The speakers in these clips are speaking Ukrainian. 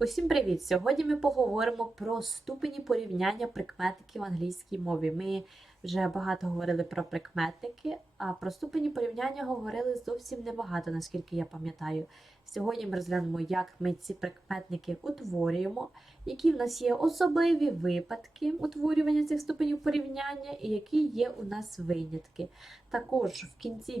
Усім привіт! Сьогодні ми поговоримо про ступені порівняння прикметників в англійській мові. Ми вже багато говорили про прикметники, а про ступені порівняння говорили зовсім небагато, наскільки я пам'ятаю. Сьогодні ми розглянемо, як ми ці прикметники утворюємо, які в нас є особливі випадки утворювання цих ступенів порівняння і які є у нас винятки. Також в кінці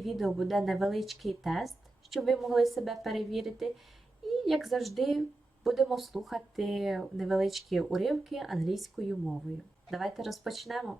відео буде невеличкий тест, щоб ви могли себе перевірити. І, як завжди, будемо слухати невеличкі уривки англійською мовою. Давайте розпочнемо.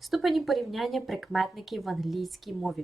Ступені порівняння прикметників в англійській мові.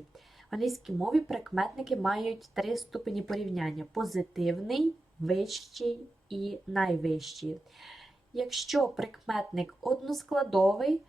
В англійській мові прикметники мають три ступені порівняння: позитивний, вищий і найвищий. Якщо прикметник односкладовий,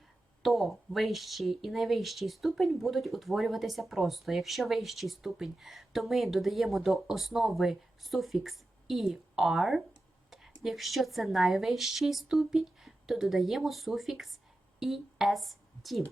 то вищий і найвищий ступень будуть утворюватися просто. Якщо вищий ступень, то ми додаємо до основи суфікс er. Якщо це найвищий ступінь, то додаємо суфікс est.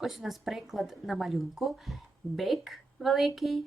Ось у нас приклад на малюнку. Big великий,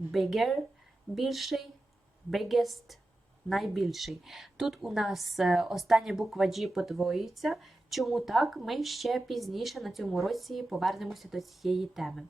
bigger більший, biggest найбільший. Тут у нас е, остання буква G подвоюється. Чому так? Ми ще пізніше на цьому році повернемося до цієї теми.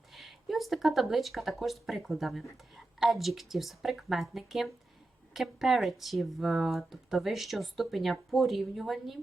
І ось така табличка також з прикладами. Adjectives – прикметники, comparative, е, тобто вищого ступеня порівнювальні,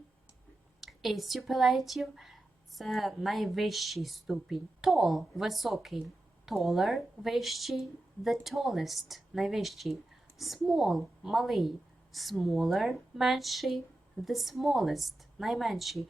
і superlative – це найвищий ступінь. Tall – високий, taller – вищий, the tallest – найвищий. Small – малий, smaller – менший, the smallest – найменший.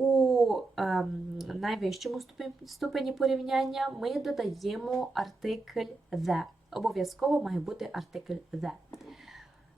У ем, найвищому ступені, ступені порівняння ми додаємо артикль the. Обов'язково має бути артикль the.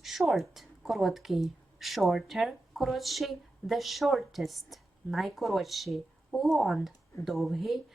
Short – короткий, shorter – коротший, the shortest – найкоротший. Long – довгий,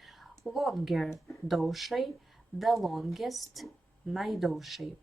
longer – довший, the longest – найдовший.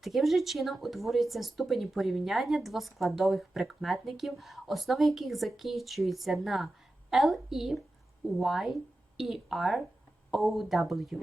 Таким же чином утворюються ступені порівняння двоскладових прикметників, основи яких закінчуються на LE, Y, ER, OW.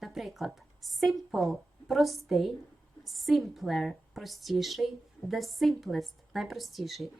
Наприклад, simple простий, simpler простіший, the simplest найпростіший.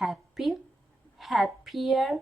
Happy, happier.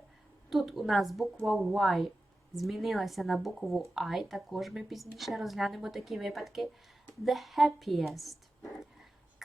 Тут у нас буква Y змінилася на букву I, також ми пізніше розглянемо такі випадки. The happiest.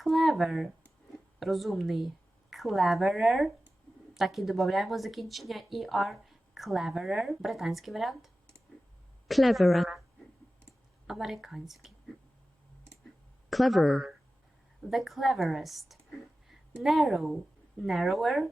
Clever. Розумний. Cleverer. Так і додаємо закінчення ER. Cleverer. Британський варіант. cleverer, Американський. cleverer, The cleverest. Narrow. Narrower.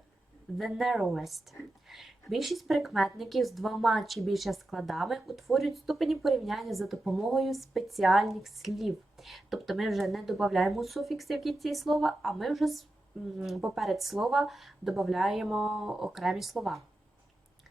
The narrowest. Більшість прикметників з двома чи більше складами утворюють ступені порівняння за допомогою спеціальних слів. Тобто ми вже не додаємо суфікси в кінці слова, а ми вже поперед слова додаємо окремі слова.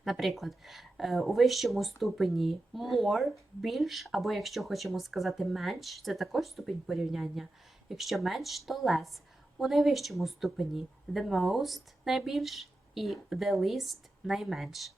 Наприклад, е, у вищому ступені more більш, або якщо хочемо сказати менш, це також ступінь порівняння. Якщо менш, то less. У найвищому ступені the most найбільш і the least найменш.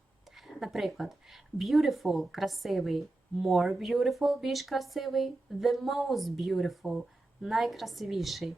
Наприклад, beautiful красивий, more beautiful більш красивий, the most beautiful найкрасивіший,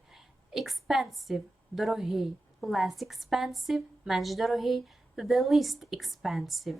expensive дорогий, less expensive менш дорогий, the least expensive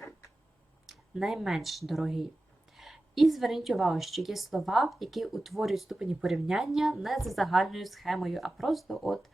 найменш дорогий. І зверніть увагу, що є слова, які утворюють ступені порівняння не за загальною схемою, а просто от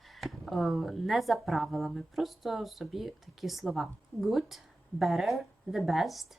е, не за правилами. Просто собі такі слова. Good, better, the best,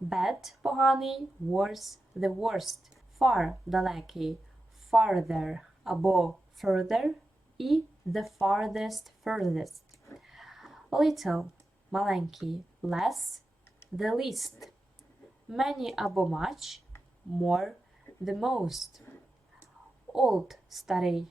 bad поганий, worse, the worst, far далекий, farther або further і the farthest furthest. Little маленький, less, the least many або much, more, the most. Old старий,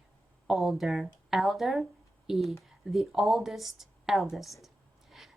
older, elder і the oldest, eldest.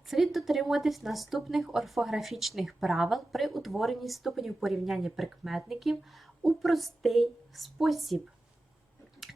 Слід дотримуватись наступних орфографічних правил при утворенні ступенів порівняння прикметників у простий спосіб.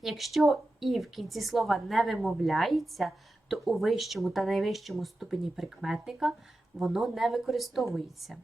Якщо і в кінці слова не вимовляється, то у вищому та найвищому ступені прикметника воно не використовується.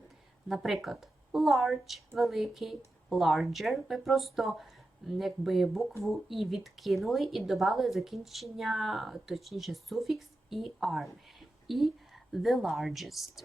Наприклад, large великий, larger. Ми просто якби букву І відкинули і додали закінчення, точніше, суфікс ER. І the largest.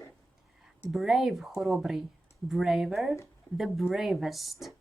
Brave хоробрий. Braver, the bravest.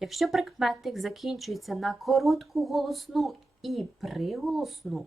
Якщо прикметник закінчується на коротку голосну і приголосну,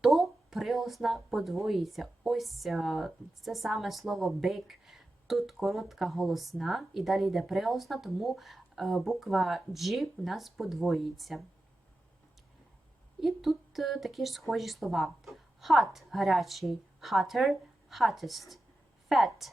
то приголосна подвоїться. Ось е, це саме слово big. Тут коротка голосна і далі йде приголосна, тому е, буква G у нас подвоїться. І тут е, такі ж схожі слова. Hot – гарячий, hotter – hottest, fat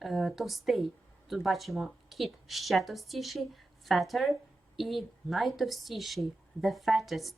е, – товстий. Тут бачимо кіт ще товстіший, fatter і найтовстіший the fattest.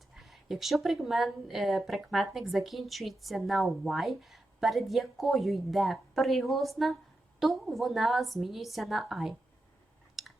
Якщо прикметник закінчується на y, перед якою йде приголосна, то вона змінюється на I.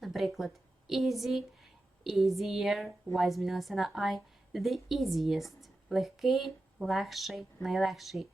Наприклад, easy, easier, y змінилася на I, the easiest, легкий, легший, найлегший,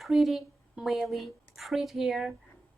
pretty, милий, prettier,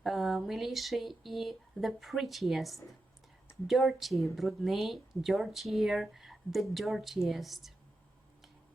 е, миліший. І the prettiest. Dirty, брудний, dirtier, the dirtiest.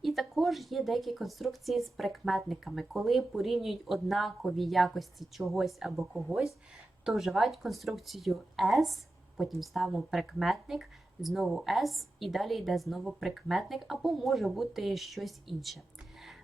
І також є деякі конструкції з прикметниками. Коли порівнюють однакові якості чогось або когось, то вживають конструкцію S, потім ставимо прикметник, знову S, і далі йде знову прикметник, або може бути щось інше.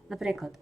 Наприклад,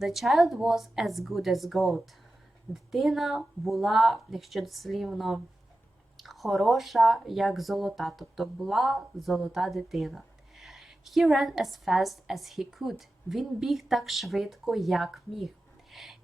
The child was as good as gold. Дитина була, якщо дослівно, хороша, як золота, тобто була золота дитина. He ran as fast as he could. Він біг так швидко, як міг.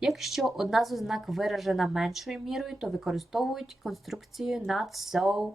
Якщо одна з ознак виражена меншою мірою, то використовують конструкцію not so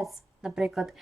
as. Наприклад,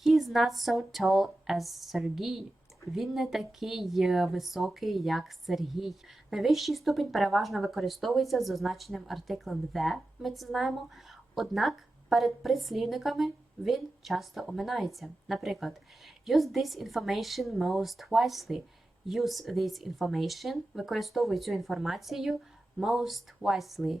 he is not so tall as Сергій. Він не такий е, високий, як Сергій. Найвищий ступінь переважно використовується з означеним артиклем the, ми це знаємо. Однак перед прислівниками він часто оминається. Наприклад, use this information most wisely. Use this information використовуй цю інформацію most wisely,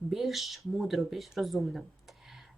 більш мудро, більш розумно.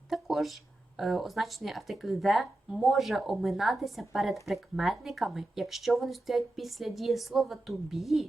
Також е, означений артикль the може оминатися перед прикметниками, якщо вони стоять після дієслова to be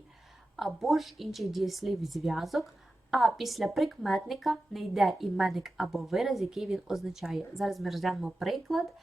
або ж інших дієслів зв'язок, а після прикметника не йде іменник або вираз, який він означає. Зараз ми розглянемо приклад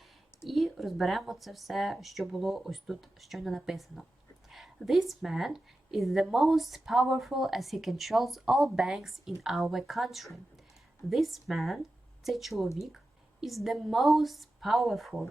і розберемо це все, що було ось тут щойно написано. This man is the most powerful as he controls all banks in our country. This man, цей чоловік, is the most powerful,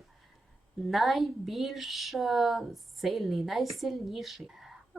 найбільш е, сильний, найсильніший.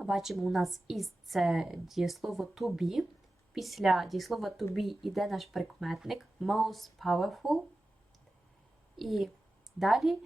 Бачимо, у нас is це дієслово to be. Після дієслова to be йде наш прикметник most powerful. І далі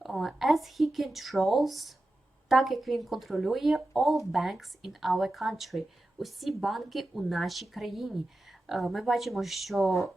о, as he controls, так як він контролює all banks in our country, усі банки у нашій країні. Е, Ми бачимо, що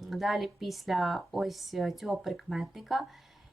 далі після ось е, цього прикметника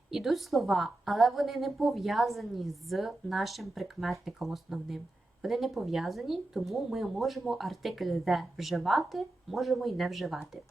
ідуть слова, але вони не пов'язані з нашим прикметником основним. Вони не пов'язані, тому ми можемо артикль the вживати, можемо і не вживати.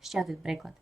Ще один приклад.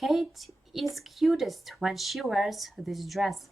Kate is cutest when she wears this dress.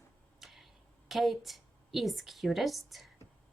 Kate is cutest.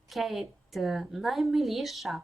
Kate е, наймиліша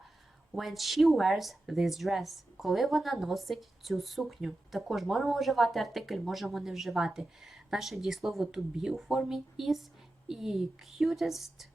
when she wears this dress. Коли вона носить цю сукню. Також можемо вживати артикль, можемо не вживати. Наше дієслово to be у формі is і cutest.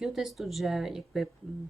Cutest тут же якби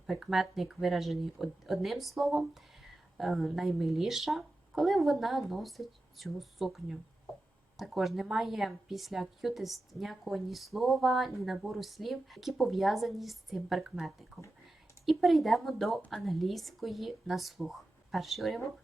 прикметник виражений одним словом. Е, Наймиліша, коли вона носить цю сукню. Також немає після cutest ніякого ні слова, ні набору слів, які пов'язані з цим прикметником. І перейдемо до англійської на слух. Перший уривок.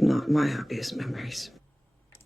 Not my happiest memories.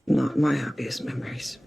Not my happiest memories.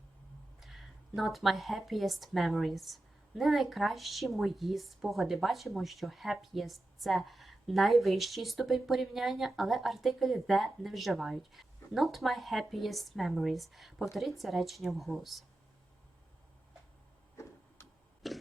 Not my happiest memories. Не найкращі мої спогади. Бачимо, що happiest – це найвищий ступень порівняння, але артикль the не вживають. Not my happiest memories. Повторіть це речення вголос.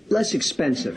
Less expensive.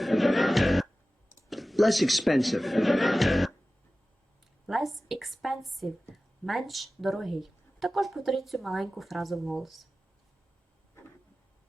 Less expensive. Less expensive – менш дорогий. Також повторіть цю маленьку фразу вголос.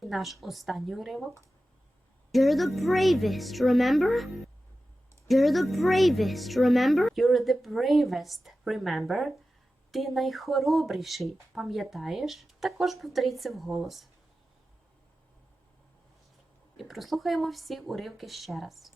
І наш останній уривок. You're the bravest, remember? You're the bravest, remember? You're the bravest, remember? Ти найхоробріший, пам'ятаєш? Також повторіться вголос. І прослухаємо всі уривки ще раз.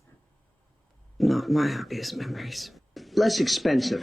Not my happiest memories. Less expensive.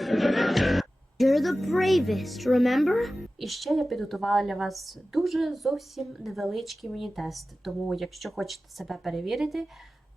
You're the bravest, remember? І ще я підготувала для вас дуже зовсім невеличкий міні-тест. Тому, якщо хочете себе перевірити,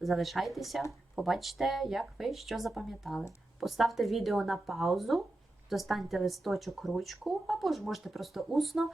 залишайтеся, побачите, як ви що запам'ятали. Поставте відео на паузу, достаньте листочок, ручку, або ж можете просто усно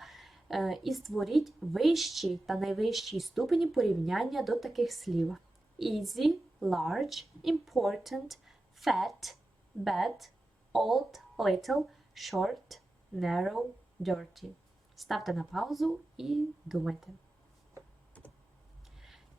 е, і створіть вищий та найвищий ступені порівняння до таких слів: easy, large, important, fat, bad, old, little, short, narrow, dirty. Ставте на паузу і думайте.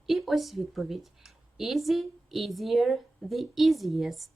І ось відповідь. Easy, easier, the easiest.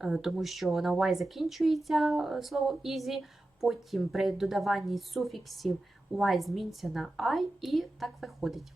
Е, Тому що на y закінчується е, слово easy, потім при додаванні суфіксів y зміниться на I і так виходить.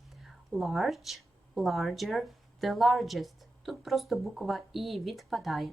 Large, larger, the largest. Тут просто буква І відпадає.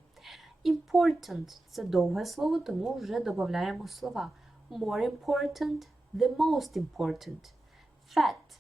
Important це довге слово, тому вже додаємо слова. More important, the most important. Fat.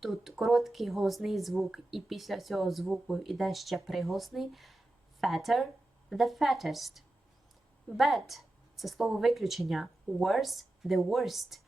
Тут короткий голосний звук, і після цього звуку йде ще приголосний. Fatter, the fattest. Bad це слово виключення. Worse, the worst.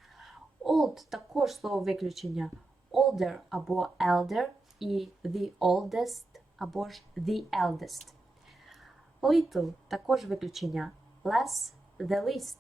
Old також слово виключення. Older або elder і the oldest або ж the eldest. Little також виключення. Less, the least.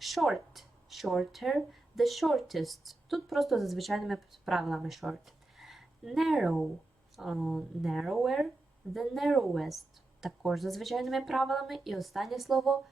Short, shorter, the shortest. Тут просто за звичайними правилами short. Narrow, narrower, the narrowest. Також за звичайними правилами. І останнє слово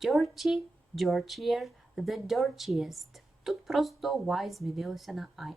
dirty, dirtier, the dirtiest. Тут просто Y змінилося на I.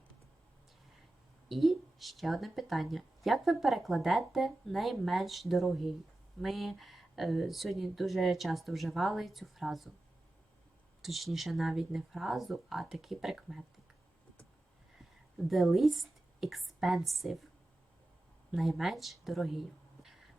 І ще одне питання. Як ви перекладете найменш дорогий? Ми е, сьогодні дуже часто вживали цю фразу. Точніше, навіть не фразу, а такий прикметник. The least expensive. Найменш дорогий.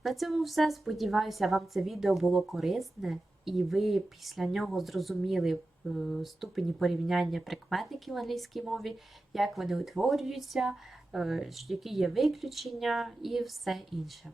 На цьому все. Сподіваюся, вам це відео було корисне, і ви після нього зрозуміли е, ступені порівняння прикметників в англійській мові, як вони утворюються, е, які є виключення і все інше.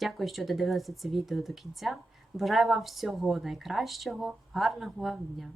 Дякую, що додивилися це відео до кінця. Бажаю вам всього найкращого, гарного вам дня!